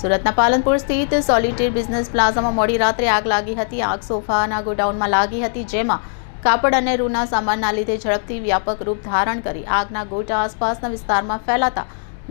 સુરતના પાલનપુર સ્થિત સોલિટેર બિઝનેસ પ્લાઝામાં મોડી રાત્રે આગ લાગી હતી. આગ સોફાના ગોડાઉનમાં લાગી હતી, જેમાં કાપડ અને રૂના સામાનના લીધે ઝડપથી વ્યાપક રૂપ ધારણ કરી આગના ગોટા આસપાસના વિસ્તારમાં ફેલાતા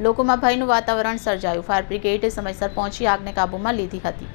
લોકોમાં ભયનું વાતાવરણ સર્જાયું. ફાયર બ્રિગેડે સમયસર પહોંચી આગને કાબૂમાં લીધી હતી.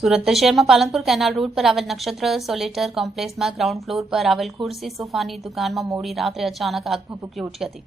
સુરત શહેરમાં પાલનપુર કેનાલ રોડ પર આવેલ નક્ષત્ર સોલેટર કોમ્પ્લેક્સમાં ગ્રાઉન્ડ ફ્લોર પર આવેલ ખુરશી સોફાની દુકાનમાં મોડી રાત્રે અચાનક આગ ભભૂકી ઉઠી હતી.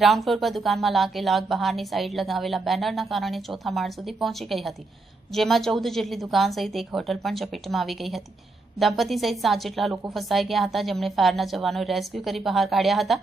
ગ્રાઉન્ડ ફ્લોર પર દુકાનમાં લાગેલ આગ બહારની સાઈડ લગાવેલા બેનરના કારણે ચોથા માળ સુધી પહોંચી ગઈ હતી. જેમાં ચૌદ જેટલી દુકાન સહિત એક હોટલ પણ ચપેટમાં આવી ગઈ હતી. દંપતી સહિત સાત જેટલા લોકો ફસાઈ ગયા હતા. જેમણે ફાયરના જવાનોએ રેસ્ક્યુ કરી બહાર કાઢ્યા હતા.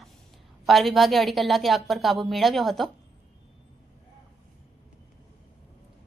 ફાયર વિભાગે અઢી કલાકે આગ પર કાબુ મેળવ્યો હતો.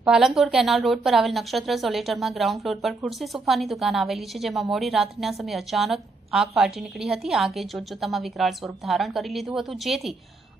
પાલનપુર કેનાલ રોડ પર આવેલ નક્ષત્ર સોલેટરમાં ગ્રાઉન્ડ ફ્લોર પર ખુરશી સોફાની દુકાન આવેલી છે. જેમાં મોડી રાત્રિના સમયે અચાનક આગ ફાટી નીકળી હતી. આગે જોતજોતામાં વિકરાળ સ્વરૂપ ધારણ કરી લીધું હતું. જેથી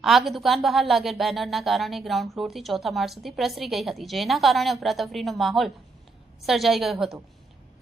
આગ દુકાન બહાર લાગેલ બેનરના કારણે ગ્રાઉન્ડ ફ્લોરથી ચોથા માળ સુધી પ્રસરી ગઈ હતી, જેના કારણે અફરાતફરીનો માહોલ સર્જાઈ ગયો હતો.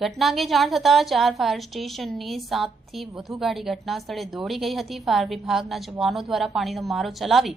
ઘટના અંગે જાણ થતાં ચાર ફાયર સ્ટેશનની સાતથી વધુ ગાડી ઘટના સ્થળે દોડી ગઈ હતી. ફાયર વિભાગના જવાનો દ્વારા પાણીનો મારો ચલાવી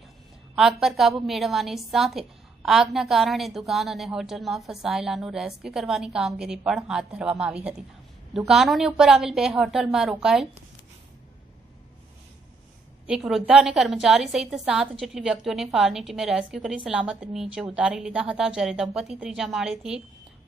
આગ પર કાબુ મેળવવાની સાથે આગના કારણે દુકાન અને હોટલમાં ફસાયેલાનું રેસ્ક્યુ કરવાની કામગીરી પણ હાથ ધરવામાં આવી હતી. દુકાનોની ઉપર આવેલ બે હોટલમાં રોકાયેલ એક વૃદ્ધા અને કર્મચારી સહિત સાત જેટલી વ્યક્તિઓને ફાયરની ટીમે રેસ્ક્યુ કરી સલામત નીચે ઉતારી લીધા હતા. જ્યારે દંપતી ત્રીજા માળેથી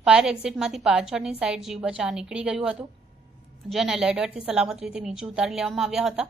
ફાયર એક્ઝિટમાંથી પાછળની સાઈડ જીવ બચાવ નીકળી ગયું હતું, જેને લેડરથી સલામત રીતે નીચે ઉતારી લેવામાં આવ્યા હતા.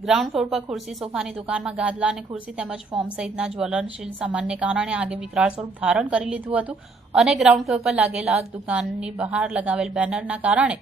ગ્રાઉન્ડ ફ્લોર પર ખુરશી, સોફાની દુકાનમાં ગાદલા અને ખુરશી તેમજ ફોર્મ સહિતના જ્વલનશીલ સામાનને કારણે આગે વિકરાળ સ્વરૂપ ધારણ કરી લીધું હતું અને ગ્રાઉન્ડ ફ્લોર પર લાગેલા દુકાનની બહાર લગાવેલ બેનરના કારણે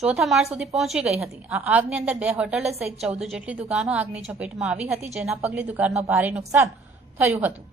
ચોથા માળ સુધી પહોંચી ગઈ હતી. આ આગની અંદર બે હોટલ સહિત ચૌદ જેટલી દુકાનો આગની ઝપેટમાં આવી હતી, જેના પગલે દુકાનમાં ભારે નુકસાન થયું હતું.